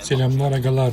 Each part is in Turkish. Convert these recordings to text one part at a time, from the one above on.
Selamlar agalar.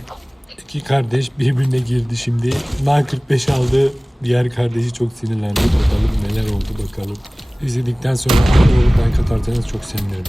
İki kardeş birbirine girdi şimdi. Na 45 aldı. Diğer kardeşi çok sinirlendi. Bakalım neler oldu bakalım. İzledikten sonra abone olup like atarsanız çok sevinirim.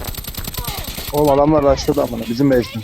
Oğlum adamlar başladı amına bizim base'den.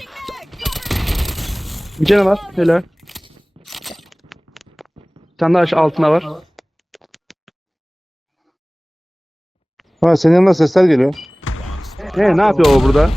Bir canı var. Helal. Bir tane daha aşağı altına var. Ha senin yanında sesler geliyor. He ne yapıyor o burada?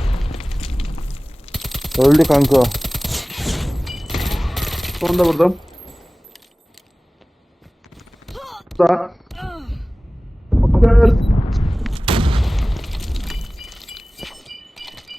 Öldü kanka. Onu da vurdum. Daha.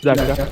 Bir dakika.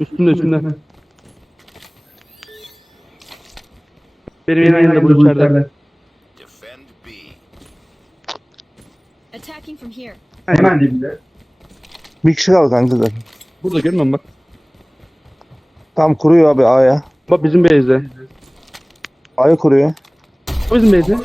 Üstünde üstünde. Benim yine yanında bu içeride. Defend B. Attacking from here. Hemen dibinde. Bir kişi kaldı kanka zaten. Burada görmüyorum bak. Tam kuruyor abi A'ya. Bak bizim base'de. A'yı kuruyor. O bizim base'de.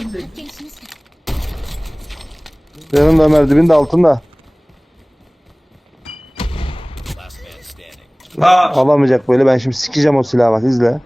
Yanında Ömer altında. Last man standing. Alamayacak böyle ben şimdi sikeceğim o silahı bak izle.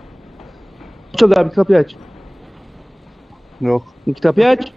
Çal abi kapıyı aç. Yok. Kapıyı aç.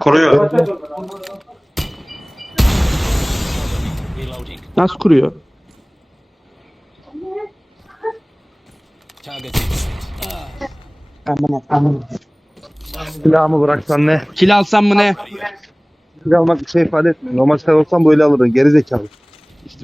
Koruyor. Nasıl kuruyor? Silahımı bıraksan ne? Kill alsam mı ne? Silah almak bir şey ifade etmiyor. Normal silah olsam böyle alırdın geri zekalı.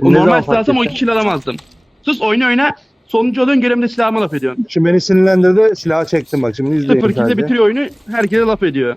O Ne normal silahsam o iki kill alamazdım. Sus oyunu oyna. Sonuncu oluyorsun görevimde silahıma laf ediyorsun. Şimdi beni sinirlendirdi silahı çektim bak şimdi izleyin 0 sadece. bitiriyor oyunu. Herkese laf ediyor.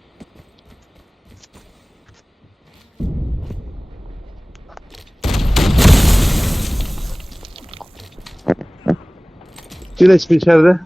Bir HP içeride.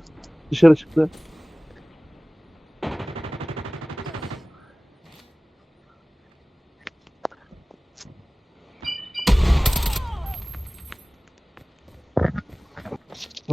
Dışarı çıktı.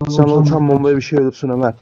Sen uçan bombaya bir şey ölürsün Ömer.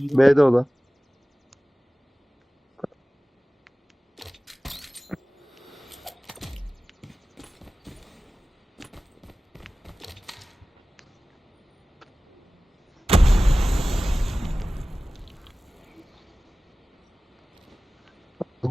B'de o da.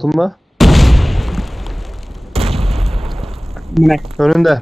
Altında. Ne? Önünde.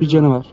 Bir canı var.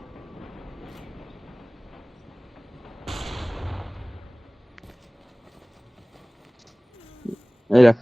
Öyle.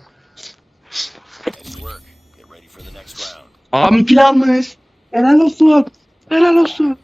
Kill almış. Helal olsun. Helal olsun.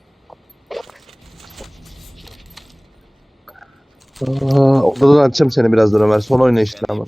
Aa, odadan açacağım seni birazdan Ömer. Son oyna işte ama.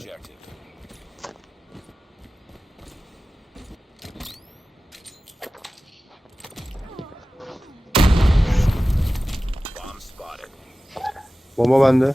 Bomba bende.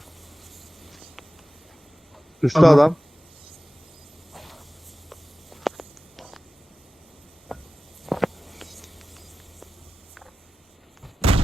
Üstte adam.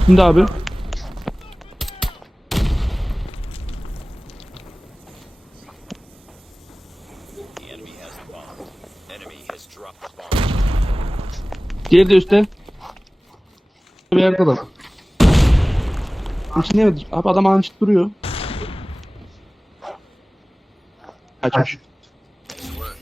Şimdi abi. Diğeri de üstte. Bir adam. İçinde mi? Abi adam ançık duruyor. Kaçmış.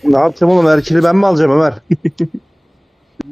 Ne yapacağım oğlum? Erkili ben mi alacağım Ömer?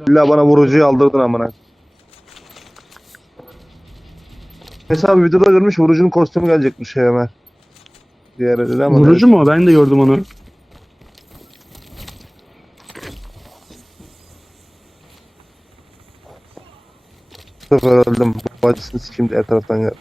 İlla bana vurucuyu aldırdın amına. Mesela bir videoda görmüş vurucunun kostümü gelecekmiş şey Ömer. Diğeri dedi ama. Vurucu mu? Ben de gördüm onu. Sefer öldüm. Bacısını sikeyim diğer taraftan gel.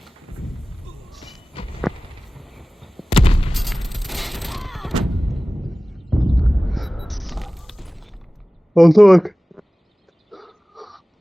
Alta bak.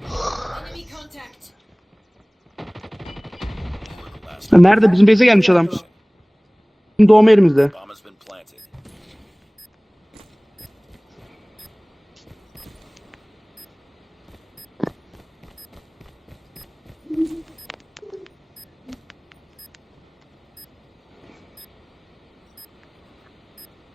Enemy contact. Nerede? Bizim base'e gelmiş adam. Bizim doğma yerimizde.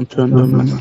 Lan ben. Enemy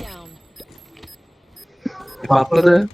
down. Patladı.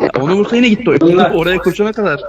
Ya onu vursa yine gitti o. Oraya koşana kadar.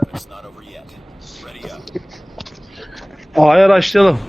A'ya başlayalım.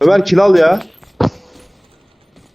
Ömer kill al ya.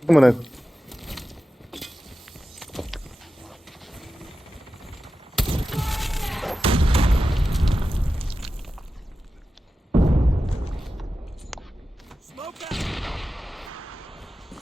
Amına.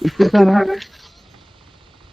İki tane.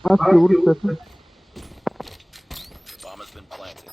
At vur istersen. Bomb has been planted.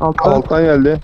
Altta. Alttan geldi.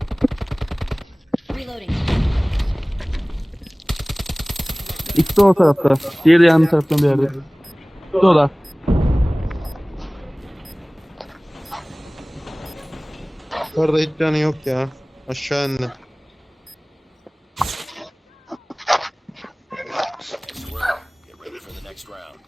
İkisi de o tarafta. Diğeri de yan taraftan bir yerde. Da. Yukarıda hiç canı yok ya. Aşağı indi. next round.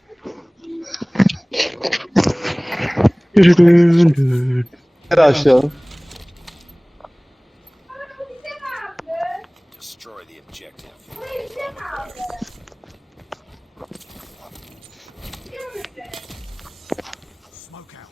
Her. Destroy the objective. Smoke out.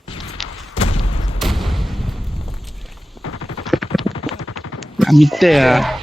Bitti ya.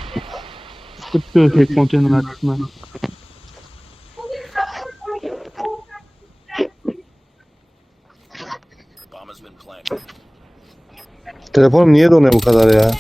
Sıkıntı yok. Tek konteyner. Telefonum niye donuyor bu kadar ya?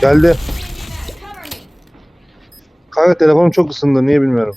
Geldi. Kanka telefonum çok ısındı. Niye bilmiyorum.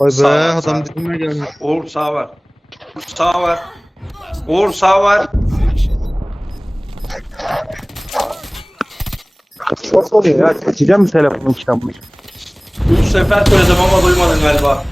Vay be adam dibime gelmiş. Uğur sağ var. Sağ var. Uğur sağ var. Çok oluyor ya. Çekeceğim mi telefonun kitabını? Üç sefer söyledim ama duymadın galiba.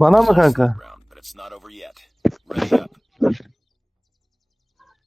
Bana mı kanka?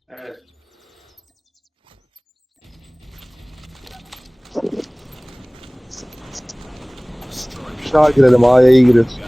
Evet. Aşağı girelim. A'ya iyi giriyoruz.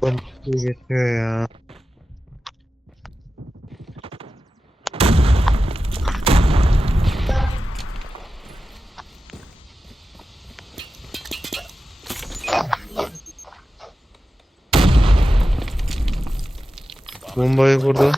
Got the bomb. Reloading. Geçiyor ya. Bombayı burada.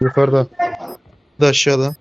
Yukarıda. Bir de aşağıda.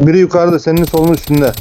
Biri yukarıda. Senin solun üstünde.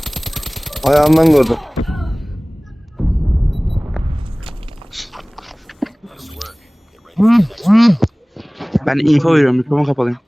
Ayağından gördüm. Ben info veriyorum. Mikrofon kapalıyım.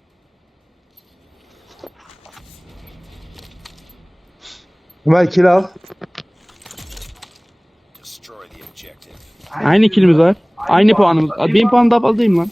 Ömer kill al. Aynı kilimiz var. Aynı puanımız. Benim puanım daha fazlayım lan.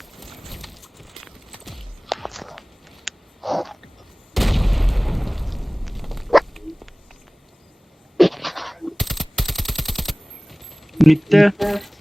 Mitte. Mitte.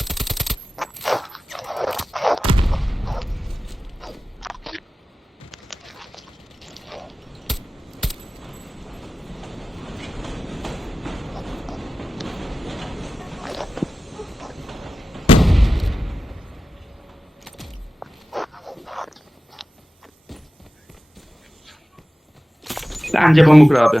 Bence pamuk abi.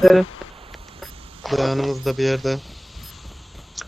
Planted. Dayanımızda bir yerde.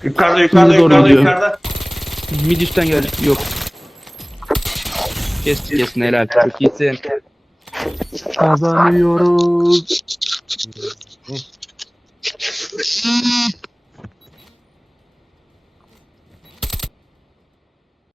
Yukarıda, Yukarıda yukarıda Doğru yukarıda gidiyor. yukarıda. Mid üstten geldi. Yok. Kes kesin helal. Çok iyisin. Kazanıyoruz.